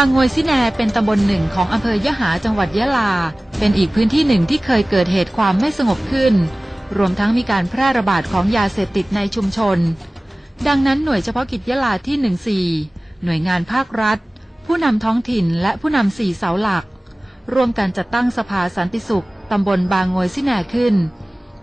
บางงวยซิแนเป็นตำบลหนึ่งของอำเภอยะหาจังหวัดยะลา เป็นอีกพื้นที่หนึ่งที่เคยเกิดเหตุความไม่สงบขึ้น รวมทั้งมีการแพร่ระบาดของยาเสพติดในชุมชน ดังนั้นหน่วยเฉพาะกิจยะลาที่ 14 หน่วยงานภาครัฐ ผู้นำท้องถิ่นและผู้นำสี่เสาหลัก ร่วมกันจัดตั้งสภาสันติสุขตำบลบางงวยซิแนขึ้น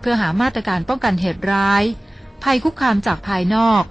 เพื่อหามาตรการป้องกันเหตุร้าย ภัยคุกคามจากภายนอก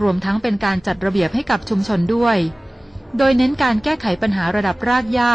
รวมทั้งเป็นการจัดระเบียบให้กับชุมชนด้วย โดยเน้นการแก้ไขปัญหาระดับรากหญ้า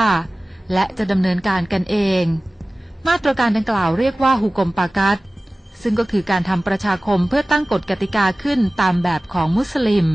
และจะดำเนินการกันเอง มาตรการดังกล่าวเรียกว่าหุกมปากัดซึ่งก็คือการทำประชาคมเพื่อตั้งกฎกติกาขึ้นตามแบบของมุสลิม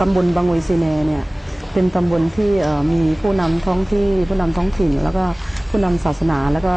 ตำบลบางวยซีเนเนี่ยเป็นตำบลที่มีผู้นำท้องที่ผู้นำท้องถิ่น แล้วก็ผู้นำศาสนาแล้วก็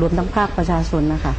รวมทั้งภาคประชาชนนะคะ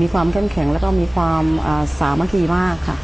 มีความเข้มแข็งแล้วก็มีความสามัคคีมากค่ะ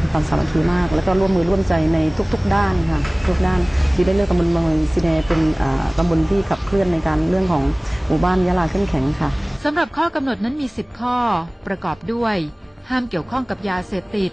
มีความสามัคคีมาก แล้วก็ร่วมมือร่วมใจในทุก ๆ ด้านค่ะทุกด้านที่ได้เลือกตำบลบางซีเนเป็นตำบลที่ขับเคลื่อนในการเรื่องของหมู่บ้านยะลาเข้มแข็งค่ะสำหรับข้อกำหนดนั้นมี 10 ข้อประกอบด้วย ห้ามเกี่ยวข้องกับยาเสพติด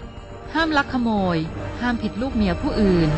ห้ามลักขโมย ห้ามผิดลูกเมียผู้อื่น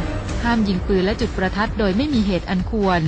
ห้ามยิงปืนและจุดประทัดโดยไม่มีเหตุอันควร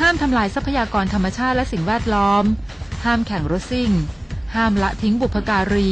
ห้ามทำลายทรัพยากรธรรมชาติและสิ่งแวดล้อม ห้ามแข่งรถซิ่ง ห้ามละทิ้งบุพการี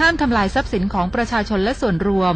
ห้ามทำลายทรัพย์สินของประชาชนและส่วนรวม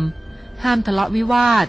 ห้ามทะเลาะวิวาท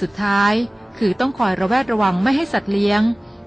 สุดท้ายคือต้องคอยระแวดระวังไม่ให้สัตว์เลี้ยง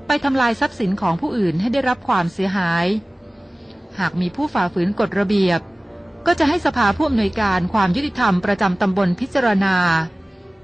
ไปทำลายทรัพย์สินของผู้อื่นให้ได้รับความเสียหาย หากมีผู้ฝ่าฝืนกฎระเบียบ ก็จะให้สภาผู้อำนวยการความยุติธรรมประจำตำบลพิจารณา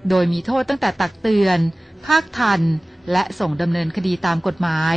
โดยมีโทษตั้งแต่ตักเตือน ภาคทัน และส่งดำเนินคดีตามกฎหมาย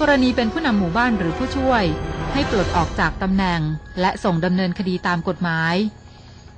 กรณีเป็นผู้นำหมู่บ้านหรือผู้ช่วย ให้ปลดออกจากตำแหน่ง และส่งดำเนินคดีตามกฎหมาย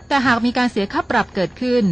แต่หากมีการเสียค่าปรับเกิดขึ้น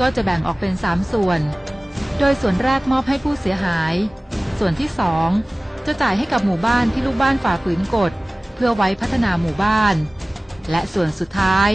ก็จะแบ่งออกเป็น 3 ส่วน โดยส่วนแรกมอบให้ผู้เสียหาย ส่วนที่สองจะจ่ายให้กับหมู่บ้านที่ลูกบ้านฝ่าฝืนกฎ เพื่อไว้พัฒนาหมู่บ้าน และส่วนสุดท้าย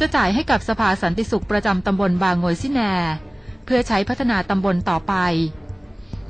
จะจ่ายให้กับสภาสันติสุขประจำตำบลบางโงยซิแน เพื่อใช้พัฒนาตำบลต่อไป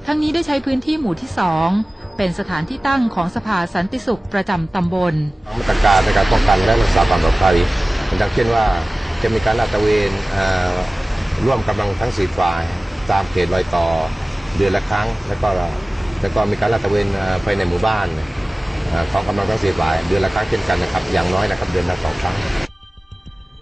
ทั้งนี้ได้ใช้พื้นที่หมู่ที่สองเป็นสถานที่ตั้งของสภาสันติสุขประจำตำบลมาตรการในการป้องกันและรักษาความปลอดภัยดังเช่นว่าจะมีการลาดตระเวนเอ่อร่วมกำลังทั้งสี่ฝ่าย ตามเขตรอยต่อเดือนละครั้ง แล้วก็แล้วก็มีการลาดตระเวนเอ่อภายในหมู่บ้านเอ่อของกำลังทั้งสี่ฝ่ายเดือนละครั้งเช่นกันนะครับอย่างน้อยนะครับเดือนละสองครั้ง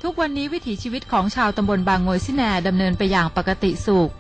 ทุกวันนี้วิถีชีวิตของชาวตำบลบางโงยซิแนดำเนินไปอย่างปกติสุข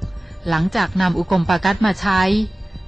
หลังจากนำอุกมปากัดมาใช้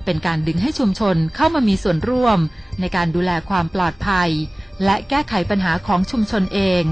เป็นการดึงให้ชุมชนเข้ามามีส่วนร่วม ในการดูแลความปลอดภัย และแก้ไขปัญหาของชุมชนเอง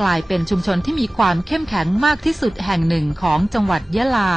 กลายเป็นชุมชนที่มีความเข้มแข็งมากที่สุดแห่งหนึ่งของจังหวัดยะลา